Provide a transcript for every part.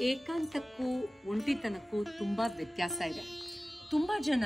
ಏಕಾಂತಕ್ಕೂ, ಒಂಟಿತನಕ್ಕೂ ತುಂಬ ವ್ಯತ್ಯಾಸ ಇದೆ. ತುಂಬ ಜನ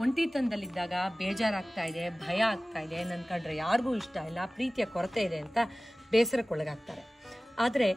ಒಂಟಿತನದಲ್ಲಿದ್ದಾಗ ಬೇಜಾರಾಗ್ತಾ ಇದೆ, ಭಯ ಆಗ್ತಾ ಇದೆ ನನ್ನ ಕಂಡ್ರೆ ಯಾರಿಗೂ ಇಷ್ಟ ಇಲ್ಲ, ಪ್ರೀತಿಯ ಕೊರತೆ ಇದೆ ಅಂತ ಬೇಸರಕ್ಕೊಳಗಾಗ್ತಾರೆ. ಆದರೆ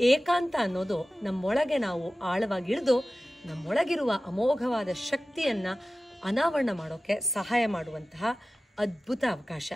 ಏಕಾಂತ ಅನ್ನೋದು ನಮ್ಮೊಳಗೆ ನಾವು ಆಳವಾಗಿ ಹಿಡಿದು, ನಮ್ಮೊಳಗಿರುವ ಅಮೋಘವಾದ ಶಕ್ತಿಯನ್ನು ಅನಾವರಣ ಮಾಡೋಕ್ಕೆ ಸಹಾಯ ಮಾಡುವಂತಹ ಅದ್ಭುತ ಅವಕಾಶ.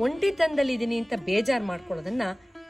ಒಂಟಿತನದಲ್ಲಿದ್ದೀನಿ ಅಂತ ಬೇಜಾರು ಮಾಡ್ಕೊಳ್ಳೋದನ್ನು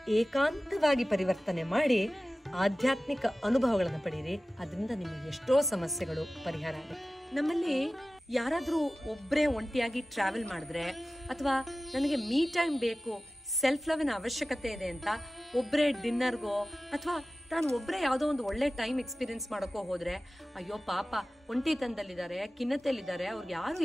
ಏಕಾಂತವಾಗಿ ಪರಿವರ್ತನೆ ಮಾಡಿ ಆಧ್ಯಾತ್ಮಿಕ ಅನುಭವಗಳನ್ನು ಪಡೀರಿ. ಅದರಿಂದ ನಿಮಗೆ ಎಷ್ಟೋ ಸಮಸ್ಯೆಗಳು ಪರಿಹಾರ ಆಗುತ್ತೆ. ನಮ್ಮಲ್ಲಿ ಯಾರಾದರೂ ಒಬ್ಬರೇ ಒಂಟಿಯಾಗಿ ಟ್ರಾವೆಲ್ ಮಾಡಿದ್ರೆ ಅಥವಾ ನನಗೆ ಮೀ ಟೈಮ್ ಬೇಕು ಸೆಲ್ಫ್ ಲವ್ನ ಅವಶ್ಯಕತೆ ಇದೆ ಅಂತ ಒಬ್ಬರೇ ಡಿನ್ನರ್ಗೋ ಅಥವಾ ತಾನು ಒಬ್ಬರೇ ಯಾವುದೋ ಒಂದು ಒಳ್ಳೆ ಟೈಮ್ ಎಕ್ಸ್ಪೀರಿಯನ್ಸ್ ಮಾಡೋಕ್ಕೋ ಹೋದರೆ, ಅಯ್ಯೋ ಪಾಪ, ಒಂಟಿತನದಲ್ಲಿದ್ದಾರೆ, ಖಿನ್ನತೆಯಲ್ಲಿದ್ದಾರೆ, ಅವ್ರಿಗೆ ಯಾರು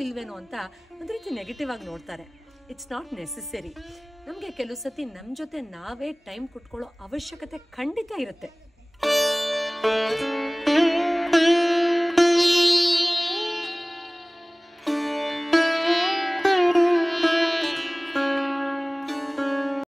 ಇಲ್ವೇನೋ ಅಂತ ಒಂದು ರೀತಿ ನೆಗೆಟಿವ್ ಆಗಿ ನೋಡ್ತಾರೆ. ಇಟ್ಸ್ ನಾಟ್ ನೆಸೆಸರಿ ನಮಗೆ ಕೆಲವು ಸತಿ ನಮ್ಮ ಜೊತೆ ನಾವೇ ಟೈಮ್ ಕೊಟ್ಕೊಳ್ಳೋ ಅವಶ್ಯಕತೆ ಖಂಡಿತ ಇರುತ್ತೆ.